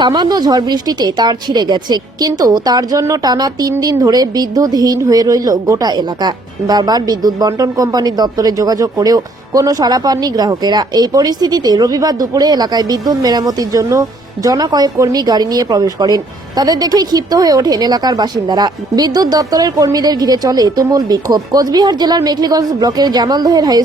সামান্য ঝড় বৃষ্টিতে তার ছিঁড়ে গেছে। কিন্তু তার জন্য টানা তিন দিন ধরে বিদ্যুৎহীন হয়ে রইল গোটা এলাকা। বারবার বিদ্যুৎ বন্টন কোম্পানির দপ্তরে যোগাযোগ করেও কোনো সাড়া পাননি গ্রাহকেরা। এই পরিস্থিতিতে রবিবার দুপুরে এলাকায় বিদ্যুৎ মেরামতির জন্য জনা কয়েক কর্মী গাড়ি নিয়ে প্রবেশ করেন। তাদের দেখেই ক্ষিপ্ত হয়ে ওঠেন এলাকার বাসিন্দারা। বিদ্যুৎ দপ্তরের কর্মীদের ঘিরে চলে তুমুল বিক্ষোভ। কোচবিহার জেলার মেখলিগঞ্জ ব্লকের জামালদহের হাই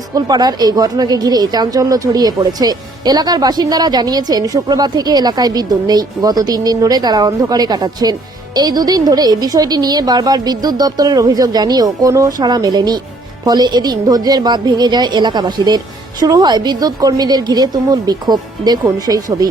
স্কুল পাড়ার এই ঘটনাকে ঘিরে চাঞ্চল্য ছড়িয়ে পড়েছে। এলাকার বাসিন্দারা জানিয়েছেন, শুক্রবার থেকে এলাকায় বিদ্যুৎ নেই। গত তিন দিন ধরে তারা অন্ধকারে কাটাচ্ছেন। এই দুদিন ধরে বিষয়টি নিয়ে বারবার বিদ্যুৎ দপ্তরের অভিযোগ জানিয়েও কোনো সাড়া মেলেনি। ফলে এদিন ধৈর্যের বাঁধ ভেঙে যায় এলাকাবাসীদের। শুরু হয় বিদ্যুৎ কর্মীদের ঘিরে তুমুল বিক্ষোভ। দেখুন সেই ছবি।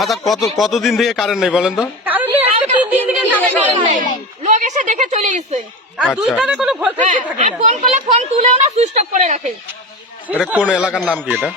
আচ্ছা কত কতদিন থেকে কারেন্ট নেই বলেন তো? কারণে আজকে তিন দিন থেকে কারেন্ট নেই। লোক এসে দেখে চলে গেছে। আর দুই আচ্ছা। কোনো হ্যাঁ, থাকে না। ফোন করলে ফোন তুলেও না সুইচ অফ করে রাখে। এটা কোন এলাকার নাম কি এটা?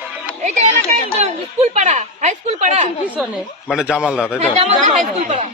এটা এলাকায় স্কুল পাড়া হাই স্কুল পাড়া মানে জামালদা তাই তো? যেমন হাই স্কুল পাড়া